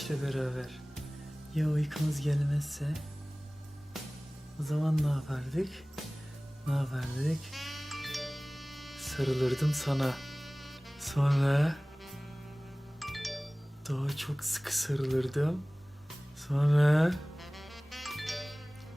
işte beraber. Ya uykumuz gelmezse? O zaman ne yapardık? Ne yapardık? Sarılırdım sana. Sonra daha çok sıkı sarılırdım. Sonra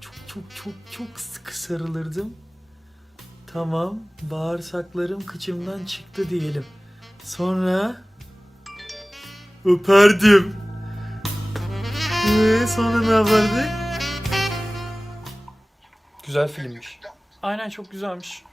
çok çok çok çok sıkı sarılırdım. Tamam, bağırsaklarım kıçımdan çıktı diyelim. Sonra öperdim. Ee, sonra ne yapardık? Güzel filmmiş. Aynen çok güzelmiş.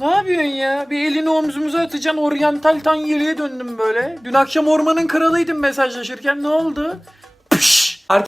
Ne yapıyorsun ya? Bir elini omzumuza atacaksın. Oryantal Tanyeli'ye döndüm böyle. Dün akşam ormanın kralıydım mesajlaşırken. Ne oldu?